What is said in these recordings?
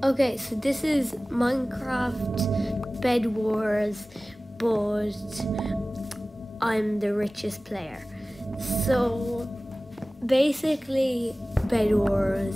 Okay, so this is Minecraft Bed Wars, but I'm the richest player. So basically, Bed Wars,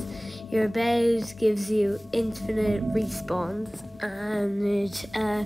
your bed gives you infinite respawns, and uh,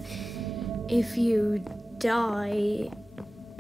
if you die,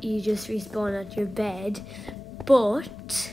you just respawn at your bed. But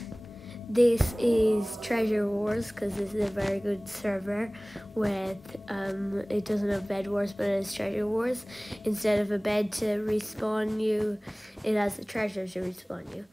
this is Treasure Wars because this is a very good server with um, it doesn't have Bed Wars but it has Treasure Wars. Instead of a bed to respawn you, it has a treasure to respawn you.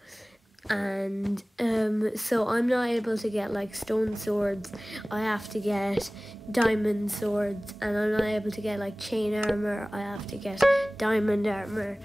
And um, so I'm not able to get like stone swords. I have to get diamond swords, and I'm not able to get like chain armor. I have to get diamond armor.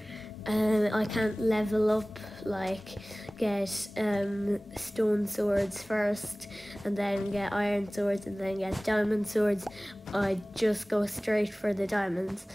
Um, I can't level up like get um, stone swords first and then get iron swords and then get diamond swords. I just go straight for the diamonds.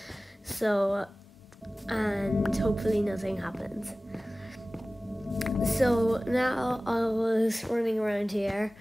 So, and hopefully nothing happens. So now I was running around here,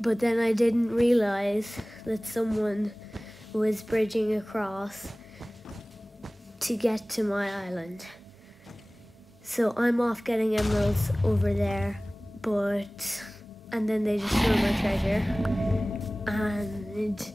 but then I didn't realize that someone was bridging across to get to my island. So I'm off getting emeralds over there, but and then they just steal my treasure, and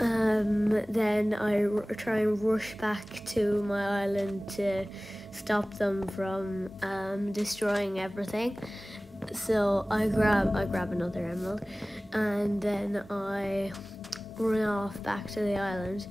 um, then I try and rush back to my island to stop them from um, destroying everything. So I grab I grab another emerald, and then I run off back to the island.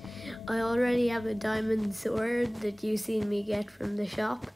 I already have a diamond sword that you seen me get from the shop,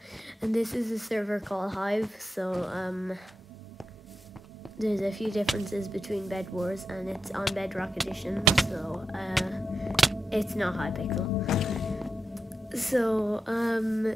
and this is a server called Hive. So um, there's a few differences between Bed Wars, and it's on Bedrock Edition, so uh, it's not Hypixel. So um,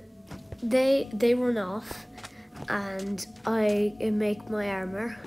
they they run off, and I make my armor,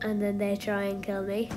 and then they try and kill me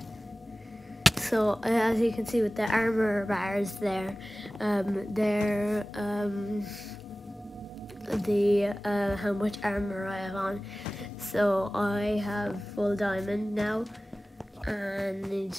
so uh, as you can see with the armor bars there, um, they're um, the uh, how much armor I have on. So I have full diamond now, and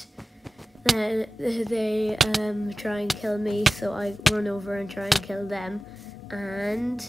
then they um, try and kill me. So I run over and try and kill them, and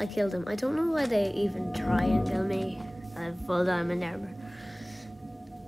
I killed them. I don't know why they even try and kill me. I have full diamond armor.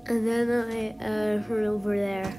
And then I uh, run over there,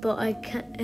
but I can't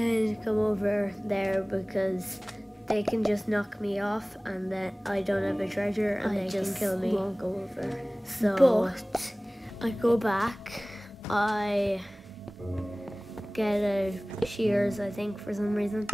come over there because they can just knock me off, and then I don't have a treasure, and I they just can kill me. Won't go over. So, but I go back. I get a shears, I think, for some reason.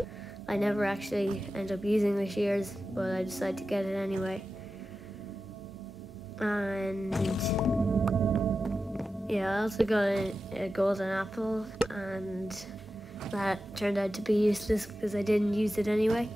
I never actually end up using the shears, but I decide to get it anyway. And yeah, I also got a, a, golden apple, and that turned out to be useless because I didn't use it anyway.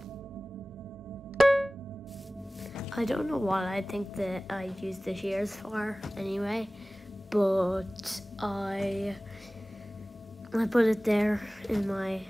I don't know what I think that I used the shears for anyway, but I I put it there in my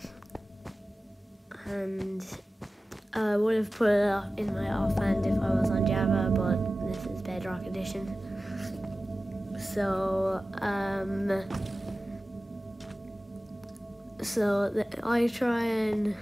and I would have put it in my offhand if I was on Java, but this is Bedrock Edition. So, um, so I try and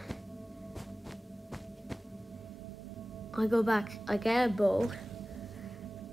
I go back, I get a bow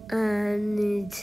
and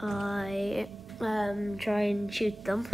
I um, try and shoot them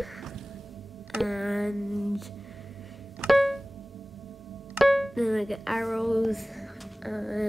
and then I get arrows and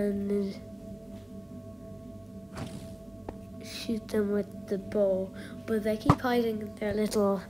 shoot them with the bow, but they keep hiding their little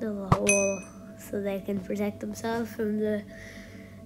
little hole so they can protect themselves from the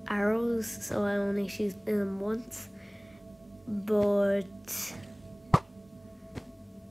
arrows. So I only shoot them once, but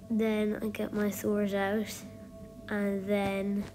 then I get my sword out and then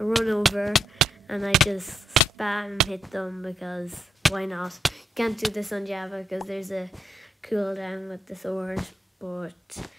I run over and I just spam hit them because why not? Can't do this on Java because there's a cooldown with the sword, but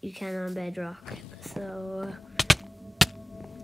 you can on bedrock. So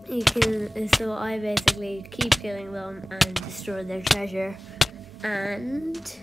you can so I basically keep killing them and destroy their treasure and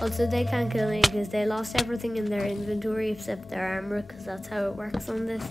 Also, they can't kill me because they lost everything in their inventory except their armor because that's how it works on this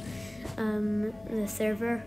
um, the server.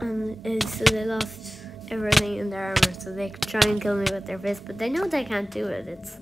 And so they lost everything in their armor, so they try and kill me with their fists, but they know they can't do it. It's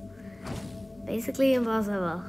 basically impossible.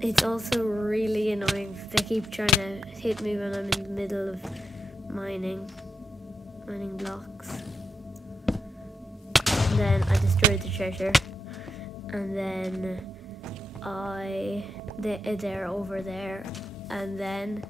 It's also really annoying. They keep trying to hit me when I'm in the middle of mining, mining blocks. And then I destroyed the treasure, and then I they, they're over there, and then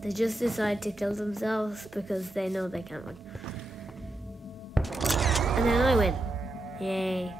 they just decide to kill themselves because they know they can't win. And then I win. Yay.